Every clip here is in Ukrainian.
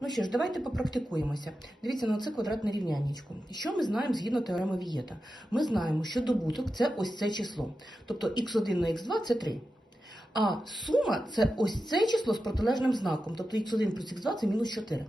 Ну що ж, давайте попрактикуємося. Дивіться на це квадратне рівняннячко. Що ми знаємо згідно теореми Вієта? Ми знаємо, що добуток це ось це число. Тобто х1 на х2 це 3. А сума це ось це число з протилежним знаком. Тобто х1 плюс х2 це мінус 4.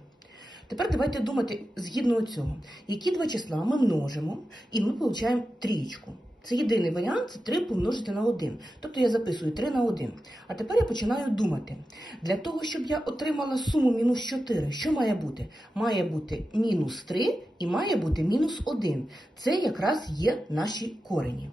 Тепер давайте думати згідно цього, які два числа ми множимо, і ми отримуємо трієчку. Це єдиний варіант це 3 помножити на 1. Тобто я записую 3 на 1. А тепер я починаю думати. Для того, щоб я отримала суму мінус 4, що має бути? Має бути мінус 3 і має бути мінус 1. Це якраз є наші корені.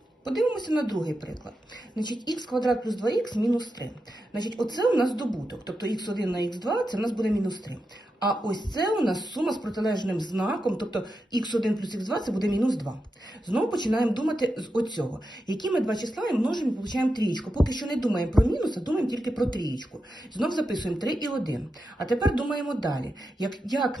Подивимося на другий приклад. Значить, х квадрат плюс 2х мінус 3. Значить, оце у нас добуток. Тобто х1 на х2 це у нас буде мінус 3. А ось це у нас сума з протилежним знаком, тобто х1 плюс х2 це буде мінус 2. Знову починаємо думати з оцього. Які ми два числа і множимо і отримуємо трієчку. Поки що не думаємо про мінус, а думаємо тільки про трієчку. Знов записуємо 3 і 1. А тепер думаємо далі. Як, як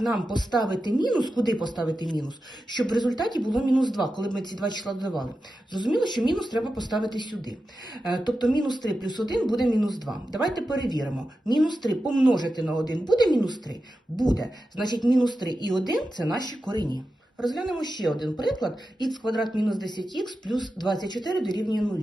нам поставити мінус, куди поставити мінус, щоб в результаті було мінус 2, коли ми ці два числа додавали. Зрозуміло, що мінус треба поставити сюди. Е, Тобто мінус 3 плюс 1 буде мінус 2. Давайте перевіримо. Мінус 3 помножити на 1 буде мінус 3? Буде. Значить, мінус 3 і 1 це наші корені. Розглянемо ще один приклад. х квадрат мінус 10х плюс 24 дорівнює 0.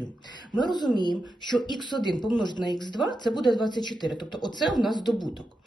Ми розуміємо, що х1 помножити на х2 це буде 24. Тобто оце у нас добуток.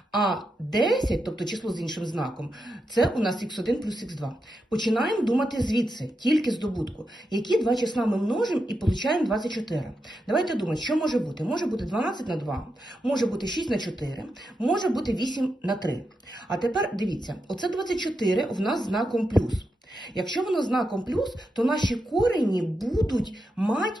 А 10, тобто число з іншим знаком, це у нас х1 плюс х2. Починаємо думати звідси, тільки з добутку. Які два числа ми множимо і получаємо 24. Давайте думати, що може бути. Може бути 12 на 2, може бути 6 на 4, може бути 8 на 3. А тепер дивіться, оце 24 в нас знаком плюс. Якщо воно знаком плюс, то наші корені будуть мати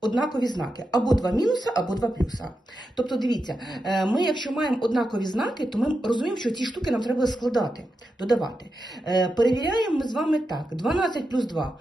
однакові знаки або два мінуса, або два плюса. Тобто, дивіться, е, ми, якщо маємо однакові знаки, то ми розуміємо, що ці штуки нам треба складати, додавати. Е, Перевіряємо ми з вами так: 12 плюс 2.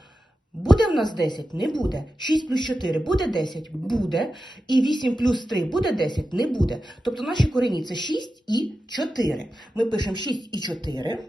Буде в нас 10? Не буде. 6 плюс 4 буде 10? Буде. І 8 плюс 3 буде 10? Не буде. Тобто наші корені це 6 і 4. Ми пишемо 6 і 4.